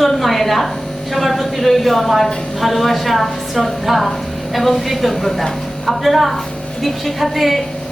নূতন মায়েরা, সবার প্রতি রইল আমার ভালোবাসা, শ্রদ্ধা এবং কৃতজ্ঞতা। আপনারা দীপশিখাতে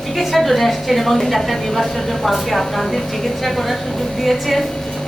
চিকিৎসা জন্য আসছেন এবং ডাক্তার দেবাশ্চর্য পালকে আপনাদের চিকিৎসা করার সুযোগ দিয়েছেন।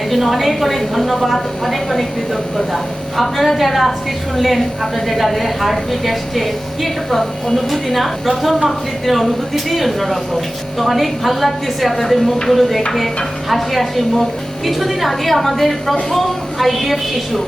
এই জন্য অনেক অনেক ধন্যবাদ, অনেক অনেক কৃতজ্ঞতা। আপনারা যারা আজকে শুনলেন, আপনাদের যাদের হার্টবিট আসছে কি একটা অনুভূতি না? প্রথম মাতৃত্বের অনুভূতিটাই অন্যরকম। তো অনেক ভালো লাগতেছে আপনাদের মুখগুলো দেখে, হাসি হাসি মুখ। কিছুদিন আগে আমাদের প্রথম আইভিএফ শিশু,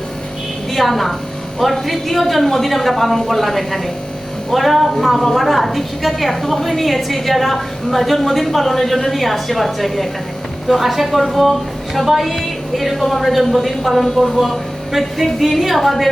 দিয়ানা, ওর তৃতীয় জন্মদিন আমরা পালন করলাম এখানে। ওরা মা বাবারা দীপশিকাকে এতভাবে নিয়েছে যারা জন্মদিন পালনের জন্য নিয়ে আসছে বাচ্চাকে এখানে। তো আশা করব সবাই এরকম আমরা জন্মদিন পালন করব। প্রত্যেক দিনই আমাদের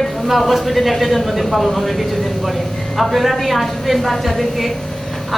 হসপিটালে একটা জন্মদিন পালন হবে কিছুদিন পরে। আপনারা নিয়ে আসবেন বাচ্চাদেরকে।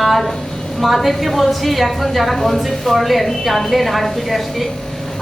আর মাদেরকে বলছি, এখন যারা কনসেপ্ট করলেন, জানলেন হার্টবিট আসছে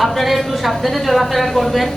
আপনারা একটু সাবধানে চলাফেরা করবেন।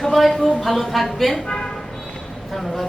সবাই খুব ভালো থাকবেন। ধন্যবাদ।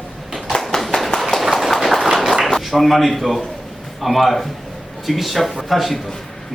সম্মানিত আমার চিকিৎসা প্রত্যাশিত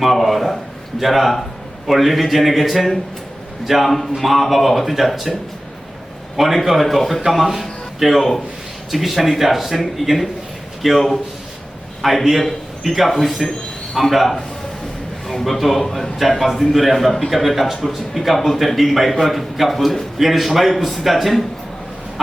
মা বাবারা যারা অলরেডি জেনে গেছেন যা মা বাবা হতে যাচ্ছেন, অনেকে হয়তো অপেক্ষা অপেক্ষামান কেউ চিকিৎসা নিতে আসছেন এখানে, কেউ আইবিএফ পিক আপ হয়েছে আমরা গত চার, পাঁচ দিন ধরে আমরা পিক আপের কাজ করছি। পিক আপ বলতে ডিম বাইর করাকে পিক আপ বলে। এখানে সবাই উপস্থিত আছেন।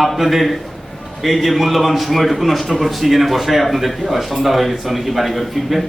আপনাদের এই যে মূল্যবান সময়টুকু নষ্ট করছি এখানে বসাই আপনাদেরকে। সন্ধ্যা হয়ে গেছে অনেকে বাড়ি ঘর ফিরবেন।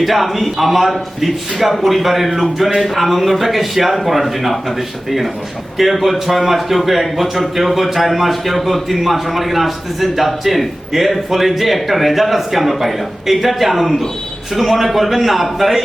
এটা আমি আমার দীপশিকা পরিবারের লোকজনের আনন্দটাকে শেয়ার করার জন্য আপনাদের সাথে এখানে বসা কেউ কেউ ছয় মাস, কেউ কেউ এক বছর, কেউ কেউ চার মাস, কেউ কেউ তিন মাস আমার এখানে আসতেছেন, যাচ্ছেন। এর ফলে যে একটা রেজাল্ট আজকে আমরা পাইলাম, এইটার যে আনন্দ, শুধু মনে করবেন না, আপনারাই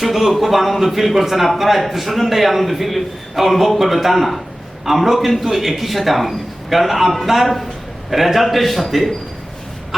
শুধু খুব আনন্দ ফিল করছেন, আপনারা আত্মীয় স্বজনটাই আনন্দ ফিল অনুভব করবে, তা না। আমরাও কিন্তু একই সাথে আনন্দিত, কারণ আপনার রেজাল্টের সাথে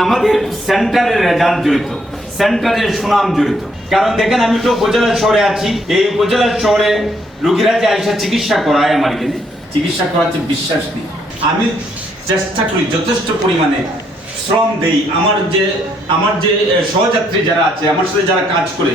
আমাদের সেন্টারের রেজাল্ট জড়িত। সেন্টারের সুনাম জড়িত। কারণ দেখেন, আমি তো উপজেলা শহরে আছি। এই উপজেলা শহরে রুগীরা যে আইসা চিকিৎসা করায় আমার এখানে, চিকিৎসা করাচ্ছে বিশ্বাস নেই। আমি চেষ্টা করি, যথেষ্ট পরিমাণে শ্রম দেই। আমার যে আমার যে সহযাত্রী যারা আছে, আমার সাথে যারা কাজ করে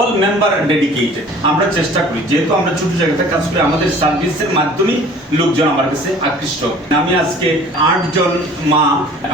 অল মেম্বার ডেডিকেটেড আমরা চেষ্টা করি। যেহেতু আমরা ছোট জায়গাতে কাজ করি, আমাদের সার্ভিসের মাধ্যমেই লোকজন আমার কাছে আকৃষ্ট। আমি আজকে আটজন মা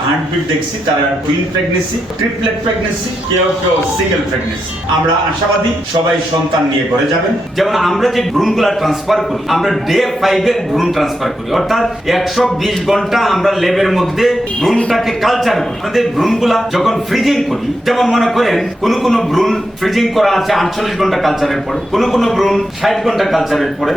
হার্টবিট দেখছি, তারা টুইন প্রেগনেন্সি ট্রিপলেট প্রেগনেন্সি কেউ কেউ সিঙ্গেল প্রেগনেন্সি আমরা আশাবাদী সবাই সন্তান নিয়ে ঘরে যাবেন। যেমন আমরা যে ভ্রূণগুলা ট্রান্সফার করি, আমরা ডে ফাইভের ভ্রূণ ট্রান্সফার করি। অর্থাৎ একশো বিশ ঘণ্টা আমরা ল্যাবের মধ্যে ভ্রূণটাকে কালচার করি। আমাদের ভ্রূণগুলা যখন ফ্রিজিং করি, যেমন মনে করেন, কোন কোন ভ্রূণ ফ্রিজিং করা আছে আটচল্লিশ ঘণ্টা কালচারের পরে, কোন কোন ভ্রূণ ষাট ঘণ্টা কালচারের পরে,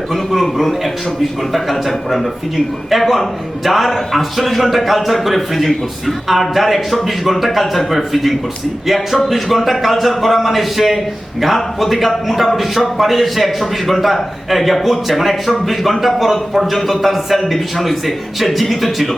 কোন কোন ভ্রূণ একশো বিশ ঘণ্টা কালচার করে আমরা ফ্রিজিং করি। এখন যার আটচল্লিশ ঘণ্টা কালচার করে ফ্রিজিং করছি আর যার একশো বিশ ঘণ্টা কালচার করে ফ্রিজিং করছি একশো বিশ ঘণ্টা কালচার করা মানে সে ঘাত প্রতিঘাত মোটামুটি সব পারিয়ে সে একশো বিশ ঘণ্টা পৌঁছছে। মানে একশো বিশ ঘণ্টা পর পর্যন্ত তার সেল ডিভিশন হয়েছে সে জীবিত ছিল।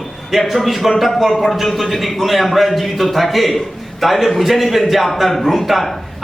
একশো বিশ ঘণ্টা পর পর্যন্ত যদি কোনো এমব্রয় জীবিত থাকে তাহলে বুঝে নেবেন যে আপনার ভ্রূণটা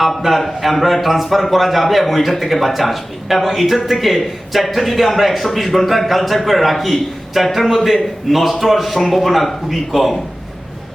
আপনার এমব্রয় ট্রান্সফার করা যাবে এবং এটার থেকে বাচ্চা আসবে। এবং এটার থেকে চারটা যদি আমরা একশো বিশ ঘণ্টার কালচার করে রাখি, চারটার মধ্যে নষ্ট হওয়ার সম্ভাবনা খুবই কম।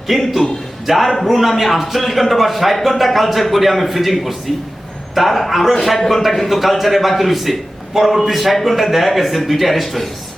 কিন্তু যার ভ্রূণ আমি আটচল্লিশ ঘণ্টা বা ষাট ঘণ্টা কালচার করে আমি ফ্রিজিং করছি, তার আরও ষাট ঘণ্টা কিন্তু কালচারে বাকি রয়েছে পরবর্তী ষাট ঘণ্টা দেখা গেছে, দুইটা অ্যারেস্ট হয়ে গেছে।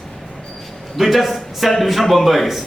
দুইটা সেল ডিভিশন বন্ধ হয়ে গেছে।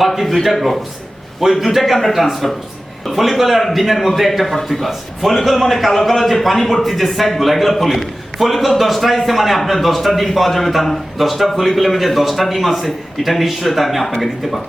বাকি দুইটা গ্রো করছে। ওই দুইটাকে আমরা ট্রান্সফার করছি। ফলিকল আর ডিমের মধ্যে একটা পার্থক্য আছে। ফলিকল মানে কালো কালো যে পানি ভর্তি যে স্যাকগুলো এগুলো ফলিকল ফলিকল দশটা আছে মানে আপনার দশটা ডিম পাওয়া যাবে তা না দশটা ফলিকলের মধ্যে দশটা ডিম আছে, এটা নিশ্চয়তা আমি আপনাকে দিতে পারব।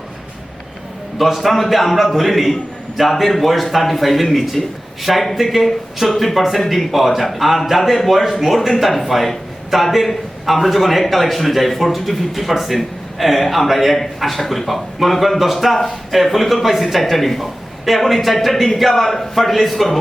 দশটার মধ্যে আমরা ধরে নিই, যাদের বয়স থার্টি ফাইভের নিচে, ষাট থেকে সত্তর পার্সেন্ট ডিম পাওয়া যাবে। আর যাদের বয়স মোর দেন থার্টি ফাইভ তাদের আমরা যখন এক কালেকশনে যাই ফোরটি টু ফিফটি পার্সেন্ট আমরা এক আশা করি পাবো। মনে করেন দশটা ফলিকল পাইছি চারটা ডিম পাবো। এখন এই চারটা ডিমকে আবার ফার্টিলাইজ করব।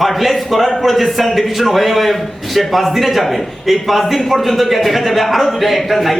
ফার্টিলাইজ করার পরে যে সেল ডিভিশন হয়ে হয়ে সে পাঁচ দিনে যাবে। এই পাঁচ দিন পর্যন্ত দেখা যাবে আরও দুটা একটা নাই।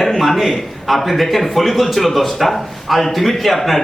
এর মানে আপনি দেখেন ফলিকুল ছিল দশটা আলটিমেটলি আপনার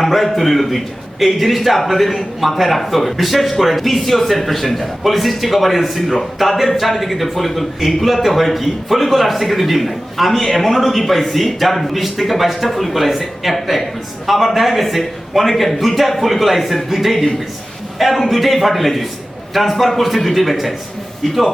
এমব্রয়েড তুলিল দুইটা। এই জিনিসটা আপনাদের মাথায় রাখতে হবে। বিশেষ করে পিসিওস এর পেশেন্ট যারা পলিসিস্টিক ওভারিয়ান সিনড্রোম তাদের চারিদিকে যে ফলিকল এইগুলাতে হয় কি? ফলিকল আসছে কিন্তু ডিম নাই। আমি এমন রোগী পাইছি যার বিশ থেকে বাইশটা ফলিকল আইছে একটা এক পাইছে আবার দেখা গেছে, অনেকের দুইটা ফলিকল আইছে, দুইটাই ডিম পাইছে। এবং দুইটাই ফার্টিলাইজ হয়েছে। ট্রান্সফার করছে, দুইটাই বেঁচে আছে। এটাও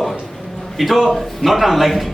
এটাও নট আনলাইকলি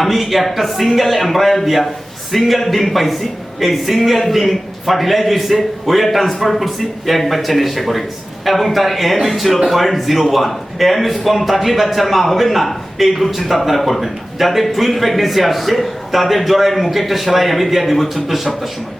আমি একটা সিঙ্গেল এমব্রয়ডারি দিয়া সিঙ্গেল ডিম পাইছি। এই সিঙ্গেল ডিম ফার্টিলাইজ হয়েছে ওইটা ট্রান্সফার করছি, এক বাচ্চা নেশে করে গেছে। এবং তার এম ছিল পয়েন্ট জিরো ওয়ান এম কম থাকলে বাচ্চার মা হবেন না, এই দুশ্চিন্তা আপনারা করবেন না। যাদের টুইন প্রেগনেন্সি আসছে, তাদের জরায়ের মুখে একটা সেলাই আমি দিয়ে দিব চোদ্দ সপ্তাহ সময়।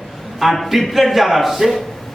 আর ট্রিপলেট যারা আসছে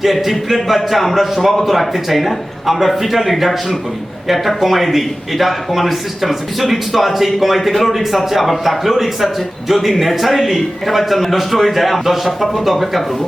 যে ট্রিপলেট বাচ্চা আমরা স্বভাবত রাখতে চাই না, আমরা ফিটাল রিডাকশন করি। একটা কমাই দিই। এটা কমানোর সিস্টেম আছে। কিছু রিক্স তো আছে কমাইতে গেলেও রিক্স আছে, আবার থাকলেও রিক্স আছে। যদি ন্যাচারালি একটা বাচ্চা নষ্ট হয়ে যায় দশ সপ্তাহ পর্যন্ত অপেক্ষা করব।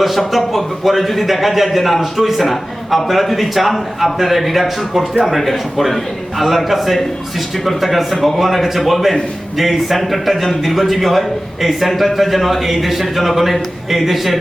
দশ সপ্তাহ পরে যদি দেখা যায় যে না, নষ্ট হয়েছে না, আপনারা যদি চান আপনারা রিডাকশন করতে, আমরা রিডাকশন করে দিই আল্লাহর কাছে সৃষ্টিকর্তার কাছে, ভগবানের কাছে বলবেন যে এই সেন্টারটা যেন দীর্ঘজীবী হয়, এই সেন্টারটা যেন এই দেশের জনগণের, এই দেশের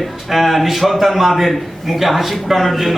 নিঃসন্তান মাদের মুখে হাসি ফুটানোর জন্য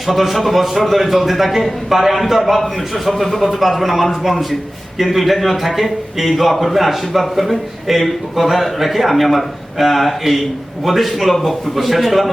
শত শত বছর ধরে চলতে থাকে। পারে আমি তো আর ভাব- শত শত বছর বাঁচবো না মানুষ মানুষের কিন্তু এটা যেন থাকে এই দোয়া করবেন আশীর্বাদ করবেন। এই কথা রেখে আমি আমার আহ, এই উপদেশমূলক বক্তব্য শেষ করলাম।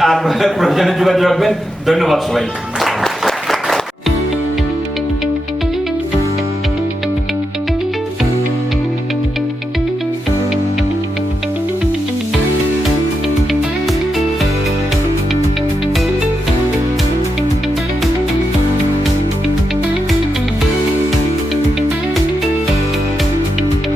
আর প্রয়োজনে যোগাযোগ রাখবেন। ধন্যবাদ সবাই